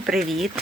Привіт!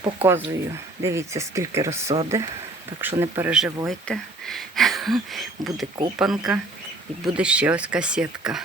Показую. Дивіться, скільки розсоди, так що не переживайте. Буде купанка і буде ще ось касетка.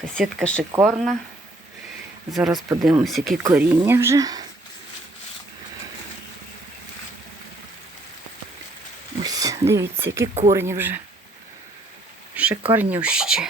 Касетка шикарна. Зараз подивимось, які коріння вже. Ось, дивіться, які корені вже. Шикарнющі.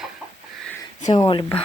Це Ольба.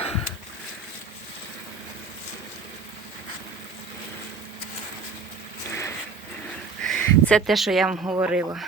Це те, що я вам говорила,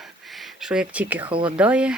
що як тільки холодає,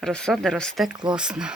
розсада росте класно.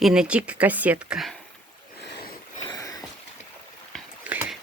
І не тільки касетка.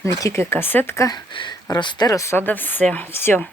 Не тільки касетка, росте розсада все. Все.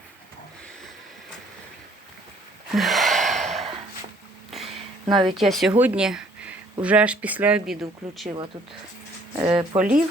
Навіть я сьогодні вже аж після обіду включила тут е, полів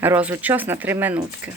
розу час на 3 минутки.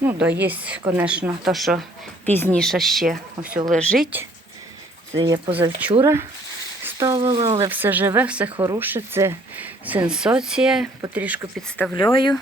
Ну, да, є, звісно, то, що пізніше ще ось лежить. Це я позавчора ставила, але все живе, все хороше. Це сенсація. Потрішку підставляю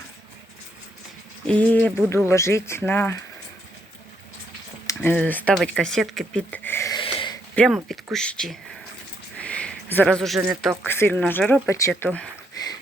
і буду ложити на е, ставити касетки під прямо під кущі. Зараз уже не так сильно жара пече, то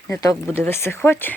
не так буде висихати.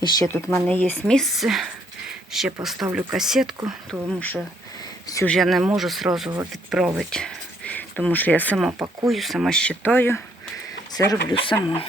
І ще тут в мене є місце. Ще поставлю касетку, тому що всю ж я не можу сразу відправити. Тому що я сама пакую, сама щитаю. Це роблю сама.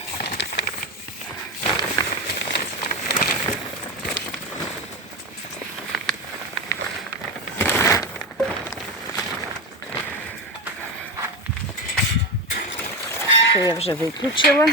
Я вже виключила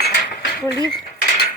полів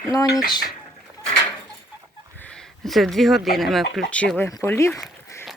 на ніч. Це дві години ми включили полів.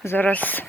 Зараз,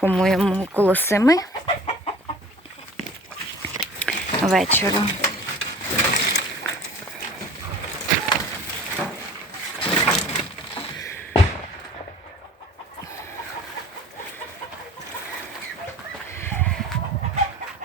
по-моєму, около семи вечора.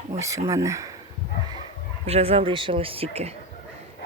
Ось у мене вже залишилось тільки.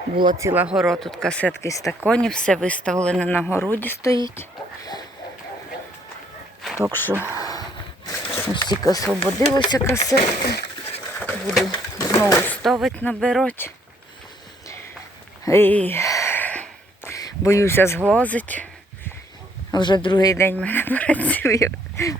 Була ціла гора, тут касетки стаконів, все виставлене на городі стоїть. Так що ось тільки освободилося касетки. Буду знову ставити, набирати. І боюся зглазити. Вже другий день в мене працює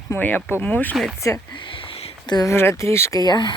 моя помощниця. То вже трішки я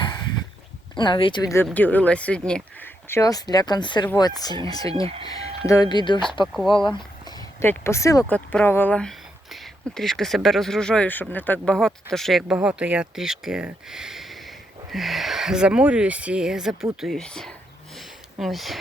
навіть відділила сьогодні час для консервації. Я Сьогодні до обіду спакувала 5 посилок відправила. Ну, трішки себе розгружаю, щоб не так багато, тому що як багато, я трішки ех, заморююсь і запутуюсь. Ось.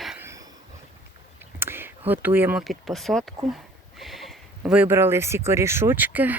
Готуємо під посадку. Вибрали всі корішочки,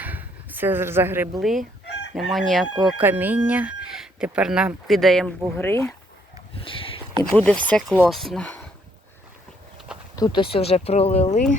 все загребли, нема ніякого каміння. Тепер накидаємо бугри і буде все класно. Тут ось вже пролили,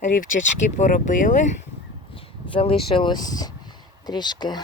рівчачки поробили. Залишилось трішки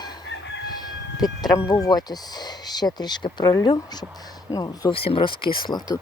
підтрамбувати, ось ще трішки пролю, щоб ну, зовсім розкисло тут.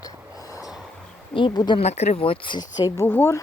І будемо накривати цей бугор.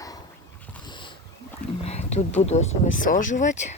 Тут буду ось висаджувати.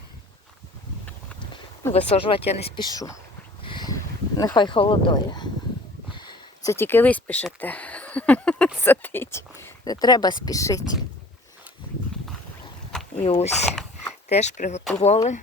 Ну, висаджувати я не спішу. Нехай холодає. Це тільки ви спішите садить. Не треба спішити. І ось теж приготували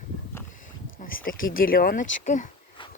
ось такі діляночки.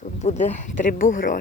Тут буде три бугра.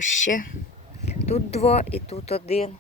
Тут два і тут один.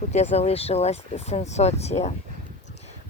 Тут я залишила сенсація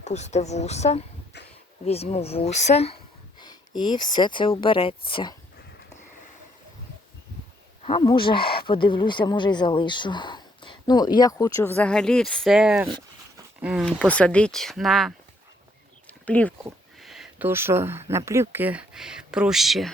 пусте вуса. Візьму вуса і все це убереться. А може, подивлюся, може і залишу. Ну, я хочу взагалі все посадити на плівку. Тому що на плівки проще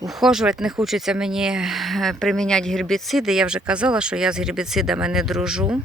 ухожувати. Не хочеться мені е, приміняти гербіциди. Я вже казала, що я з гербіцидами не дружу.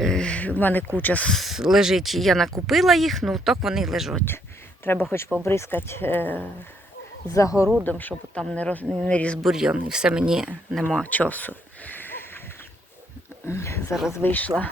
Е, У мене куча лежить, я накупила їх, ну так вони лежать. Треба хоч побризкати е, за городом, щоб там не, роз, не ріс бур'ян. І все мені нема часу. Зараз вийшла.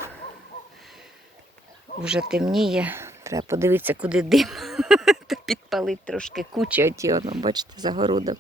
Вже темніє. Треба подивитися, куди дим. Та підпалити трошки кучі оті, воно, бачите, за городом.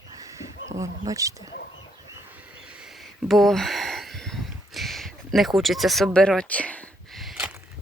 Вон, бачите. Бо не хочеться собирати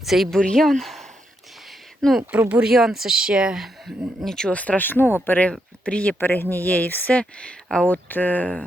цей бур'ян. Ну, про бур'ян це ще нічого страшного, пріє, перегніє і все. А от е,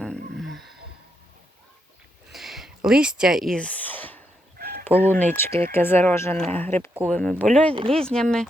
листя із полунички, яке заражене грибковими болезнями,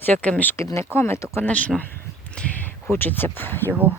всякими шкідниками, то, звісно, хочеться б його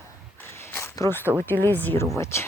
просто утилізувати.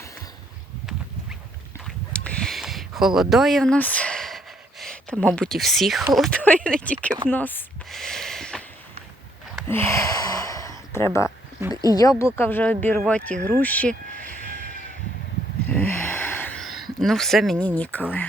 Холодає в нас. Та, мабуть, і всіх холодає, не тільки в нас. Треба і яблука вже обірвати, і груші. Ну, все мені ніколи.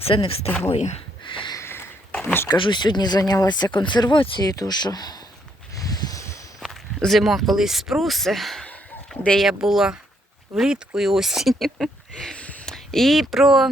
Все не встигаю. Я ж кажу, сьогодні зайнялася консервацією, тому що зима колись спроси, де я була влітку і осінню. І про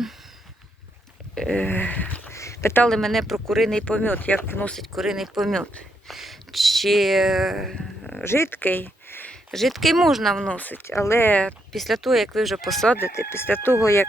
е, питали мене про куриний помет, як вносить куриний помет. Чи е, жидкий? Жидкий можна вносити, але після того, як ви вже посадите, після того, як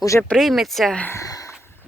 вже прийметься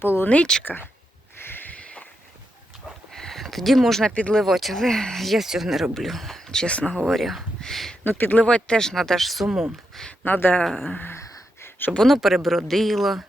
полуничка, тоді можна підливати, але я цього не роблю, чесно говоря. Ну, підливати теж треба ж з умом. Треба, щоб воно перебродило.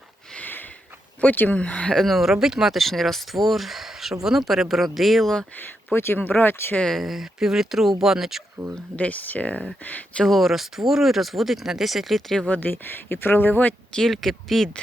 Потім ну, робити маточний раствор, щоб воно перебродило. Потім брати е, півлітрову баночку десь е, цього раствору і розводити на 10 літрів води. І проливати тільки під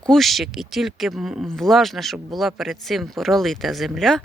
кущик і тільки влажно, щоб була перед цим пролита земля.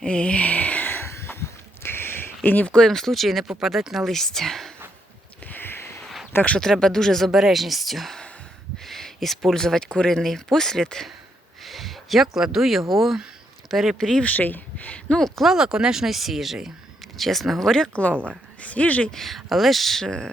І, і ні в коєму случаї не попадати на листя. Так що треба дуже з обережністю іспользувати куриний послід. Я кладу його перепрівший. Ну, клала, звісно, свіжий. Чесно говоря, клала свіжий, але ж е,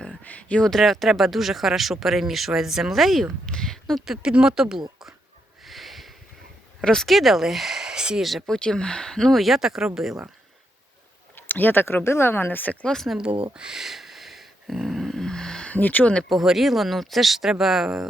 його треба дуже хорошо перемішувати з землею ну, під мотоблок. Розкидали свіже, потім, ну, я так робила. Я так робила, в мене все класне було. Нічого не погоріло, ну це ж треба е,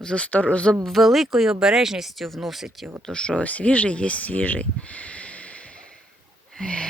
з, великою обережністю вносити його, тому що свіжий є свіжий.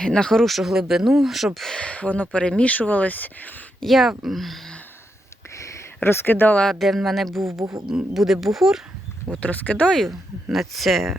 На хорошу глибину, щоб воно перемішувалось. Я розкидала, де в мене був, буде бугур, от розкидаю на це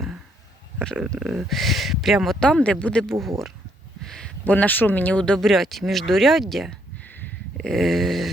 прямо там, де буде бугор. Бо на що мені удобрять міждуряддя, е,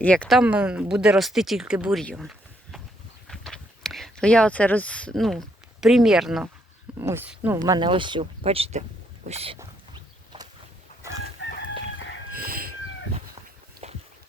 як там е, буде рости тільки бур'ян. То я оце роз, ну, примірно, ось, ну, в мене ось, бачите, ось.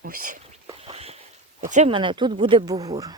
Ось. Оце в мене тут буде бугур.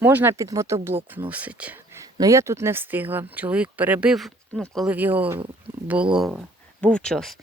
Можна під мотоблок вносити. Ну я тут не встигла. Чоловік перебив, ну, коли в його було, був час.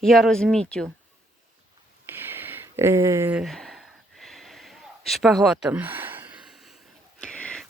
Я розмітю е, шпагатом.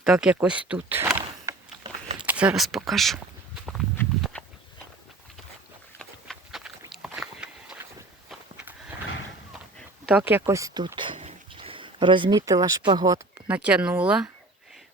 Так якось тут. Зараз покажу. Так якось тут. Розмітила шпагат, натягнула,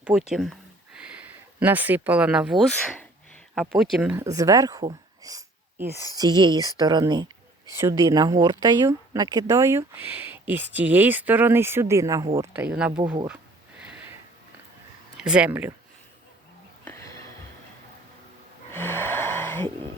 потім насипала навоз, а потім зверху із цієї сторони сюди нагортаю, накидаю, і з тієї сторони сюди нагортаю на бугор землю.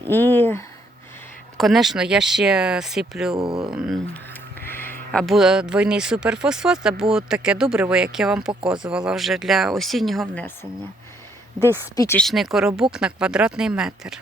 І, звісно, я ще сиплю або двойний суперфосфат, або таке добриво, як я вам показувала вже для осіннього внесення. Десь спічечний коробок на квадратний метр.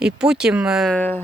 І потім, е,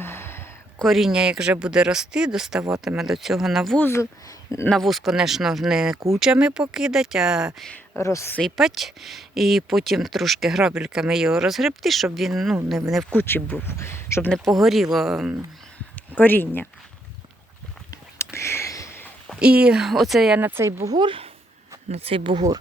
коріння, як вже буде рости, доставатиме до цього навозу. Навоз, звісно, не кучами покидать, а розсипать. І потім трошки грабельками його розгребти, щоб він ну, не в кучі був, щоб не погоріло коріння. І оце я на цей бугур, на цей бугур,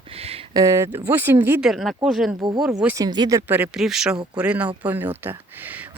8 відер, на кожен бугур 8 відер перепрівшого куриного помьота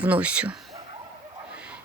вносю.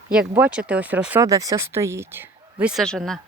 Як бачите, ось розсада вся стоїть. Висаджена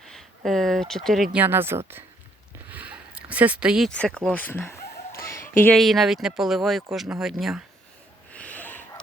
4 дні назад. Все стоїть, все класно. І я її навіть не поливаю кожного дня.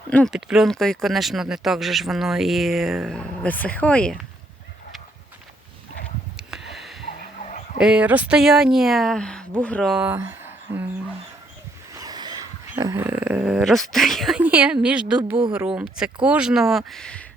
Ну, під пленкою, звісно, не так же ж воно і висихає. Розстояння бугра, е, розстояння між бугром. Це кожного,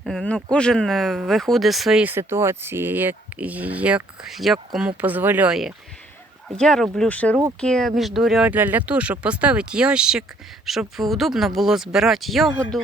е, ну, кожен е, виходить з своєї ситуації, як, як, як кому дозволяє. Я роблю широкі міждурядля для того, щоб поставити ящик, щоб удобно було збирати ягоду,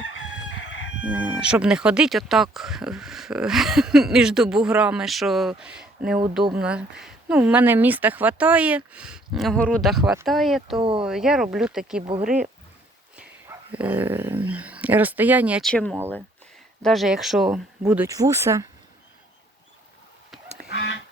е, щоб не ходити отак е, між буграми, що неудобно. Ну, в мене міста вистачає, города вистачає, то я роблю такі бугри е, розстояння чимале. Навіть якщо будуть вуса,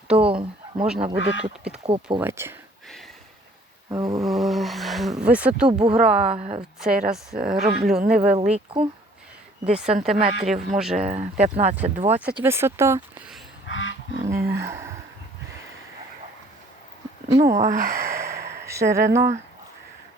то можна буде тут підкопувати. Е, Висоту бугра в цей раз роблю невелику, десь сантиметрів, може 15-20 висота. Ну, а ширина,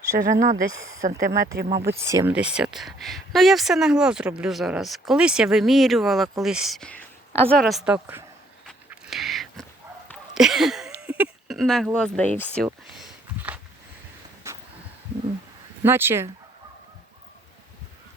ширина десь сантиметрів, мабуть, 70. Ну, я все на глаз роблю зараз. Колись я вимірювала, колись. А зараз так. на глаз да і все. Наче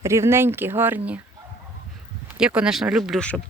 рівненькі, гарні. Я, звісно, люблю, щоб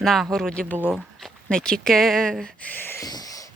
на городі було не тільки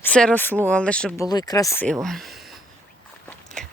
все росло, але щоб було і красиво.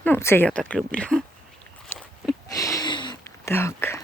Ну, це я так люблю. Так.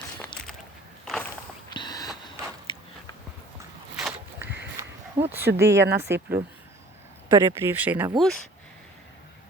От сюди я насиплю перепрівший навоз,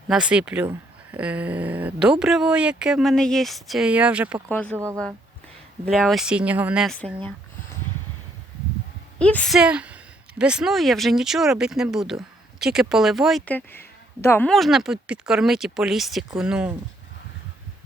насиплю е, добриво, яке в мене є, я вже показувала для осіннього внесення. І все. Весною я вже нічого робити не буду. Тільки поливайте. Да, можна підкормити по лістику. Ну,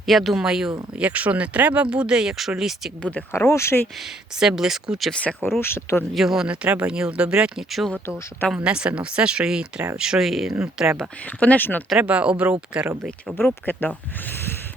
я думаю, якщо не треба буде, якщо лістик буде хороший, все блискуче, все хороше, то його не треба ні удобряти, нічого, тому що там внесено все, що їй треба. Що їй, ну, треба. Звісно, треба обробки робити. Обробки, да.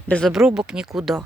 Без обробок нікуди.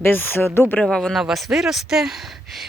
Без добрива вона у вас виросте,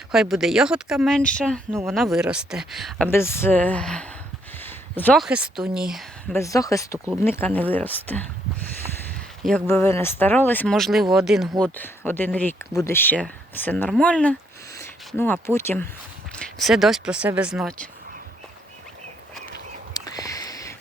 хай буде ягодка менша, ну вона виросте. А без е, захисту ні. Без захисту клубника не виросте. Як би ви не старались, можливо, один год, один рік буде ще все нормально, ну а потім все дасть про себе знати.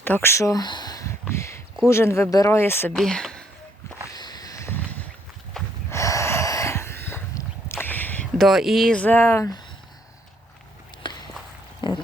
Так що кожен вибирає собі. Да, і за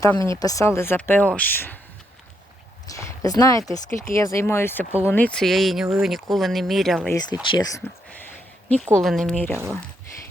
там мені писали за pH. Знаєте, скільки я займаюся полуницею, я її ніколи не міряла, якщо чесно. Ніколи не міряла.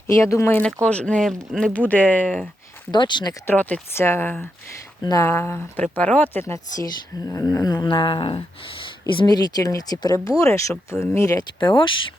І я думаю, не, кож... не, не буде дочник тратитися на препарати, на ці ну, на ізмірительні ці прибори, щоб міряти pH.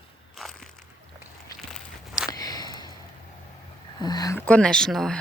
Звісно,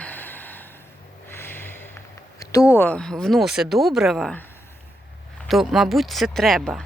хто вносить добрива, то, мабуть, це треба.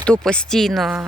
Хто постійно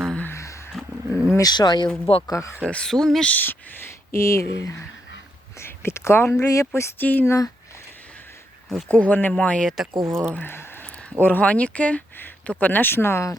мішає в боках суміш і підкармлює постійно, в кого немає такого органіки, то, звісно,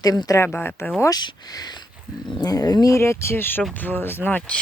тим треба pH е, міряти, щоб знати,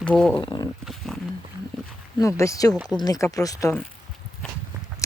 бо ну, без цього клубника просто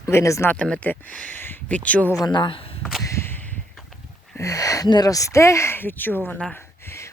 ви не знатимете, від чого вона е, не росте, від чого вона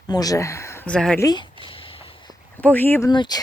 може взагалі погибнуть.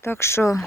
Так що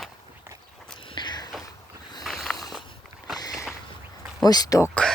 ось так.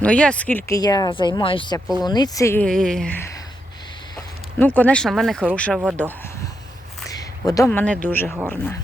Ну, я скільки я займаюся полуницею, ну, звісно, в мене хороша вода. Вода в мене дуже гарна.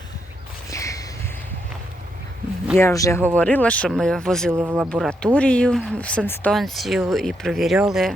Я вже говорила, що ми возили в лабораторію в санстанцію і перевіряли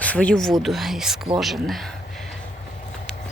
свою воду із скважини.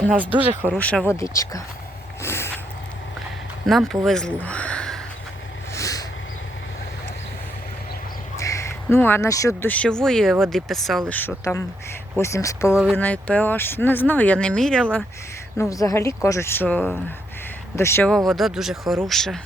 У нас дуже хороша водичка. Нам повезло. Ну, а насчет дощової води писали, що там 8,5 pH. Не знаю, я не міряла. Ну, взагалі кажуть, що дощова вода дуже хороша.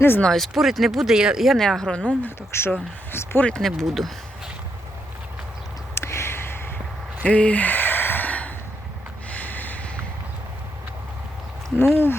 Не знаю, спорити не буде. Я, я не агроном, так що спорити не буду. Е, Ну,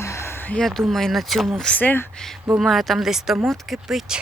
я думаю, на цьому все, бо має там десь томат кипить.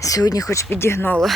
Сьогодні хоч підігнала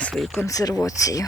свою консервацію.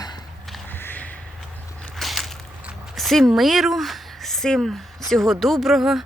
Всім миру, всім всього доброго.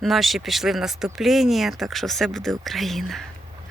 Наші пішли в наступлення, так що все буде Україна.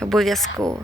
Обов'язково.